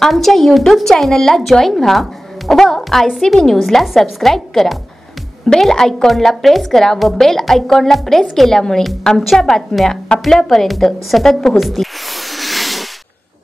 आमच्या यूट्यूब चॅनलला जॉईन व्हा व आय सी बी न्यूजला सबस्क्राईब करा. बेल आयकॉनला प्रेस करा व बेल आयकॉनला प्रेस केल्यामुळे आमच्या बातम्या आपल्यापर्यंत सतत पोहोचतील.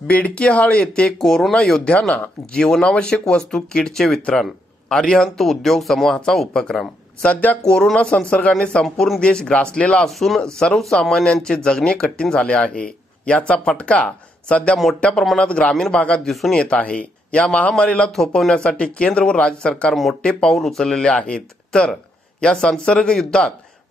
बेडकीहाळ येथे कोरोना योद्ध्यांना जीवनावश्यक वस्तू किटचे वितरण अरिहंत उद्योग समूहाचा उपक्रम. सध्या कोरोना संसर्गाने संपूर्ण देश ग्रासलेला असून सर्वसामान्यांचे जगणे कठीण झाले आहे. याचा फटका सध्या मोठ्या प्रमाणात ग्रामीण भागात दिसून येत आहे. या महामारीला थोपवण्यासाठी केंद्र व राज्य सरकार मोठे पाऊल उचललेले आहेत. तर या संसर्ग युद्धात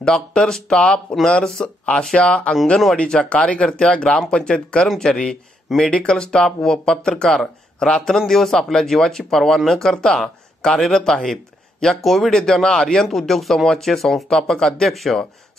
डॉक्टर स्टाफ नर्स आशा अंगणवाडीच्या कार्यकर्त्या ग्रामपंचायत कर्मचारी मेडिकल स्टाफ व पत्रकार रात्रंदिवस आपल्या जीवाची पर्वा न करता कार्यरत आहेत. या कोविड योद्ध्यांना आर्यंत उद्योग समूहाचे संस्थापक अध्यक्ष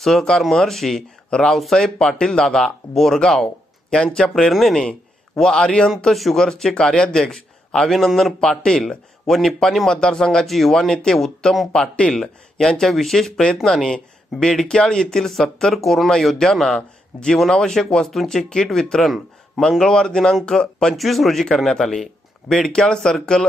सहकार महर्षी रावसाहेब पाटील दादा बोरगाव यांच्या प्रेरणेने व आर्यहंत शुगर्सचे कार्याध्यक्ष अभिनंदन पाटील व निप्पाणी मतदारसंघाचे युवा नेते उत्तम पाटील यांच्या विशेष प्रयत्नाने बेडक्याळ येथील सत्तर कोरोना योद्ध्यांना जीवनावश्यक वस्तूंचे किट वितरण मंगळवार दिनांक पंचवीस रोजी करण्यात आले. बेडक्याळ सर्कल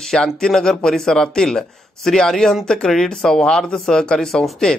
शांतीनगर परिसरातील श्री आर्यहंत क्रेडिट सौहार्द सहकारी संस्थेत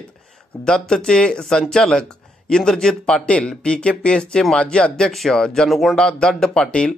दत्तचे संचालक Indrajit Patil P K P एसचे माजी अध्यक्ष जनगोंडा दड्ड पाटील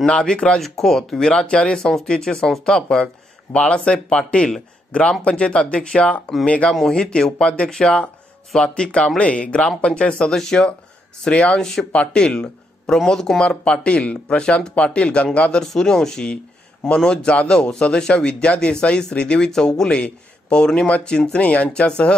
नाभिकराज खोत विराचार्य संस्थेचे संस्थापक बाळासाहेब पाटील ग्रामपंचायत अध्यक्षा मेघा मोहिते उपाध्यक्षा स्वाती कांबळे ग्रामपंचायत सदस्य श्रेयांश पाटील प्रमोद कुमार पाटील प्रशांत पाटील गंगाधर सूर्यवंशी मनोज जाधव सदस्य विद्या देसाई श्रीदेवी चौगुले पौर्णिमा चिंचणे यांच्यासह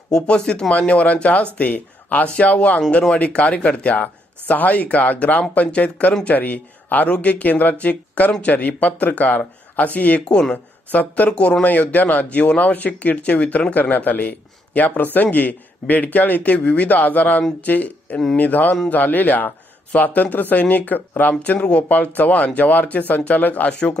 उपस्थित मान्यवरांच्या हस्ते आशा व अंगणवाडी कार्यकर्त्या सहायिका ग्रामपंचायत कर्मचारी आरोग्य केंद्राचे कर्मचारी पत्रकार अशी एकूण सत्तर कोरोना योद्ध्यांना जीवनावश्यक किटचे वितरण करण्यात आले. या प्रसंगी बेडक्याळ येथे विविध आजारांचे निधन झालेल्या स्वातंत्र्य सैनिक रामचंद्र गोपाळ चव्हाण जवाहरचे संचालक अशोक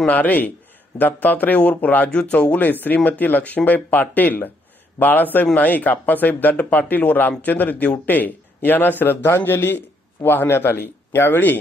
नारे दत्तात्रय उर्फ राजू चौगुले श्रीमती लक्ष्मीबाई पाटील बाळासाहेब नाईक आप्पासाहेब दड्ड पाटील व रामचंद्र दिवटे यांना श्रद्धांजली वाहण्यात आली. यावेळी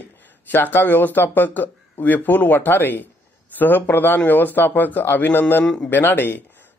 शाखा व्यवस्थापक विपुल वठारे सहप्रधान व्यवस्थापक अभिनंदन बेनाडे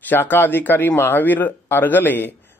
शाखा अधिकारी महावीर अर्गले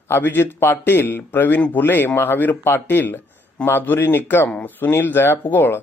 अभिजित पाटील प्रवीण भुले महावीर पाटील माधुरी निकम सुनील जयापगोळ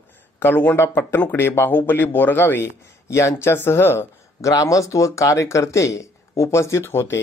कलगोंडा पट्टणुकडे बाहुबली बोरगावे यांच्यासह ग्रामस्थ व कार्यकर्ते उपस्थित होते.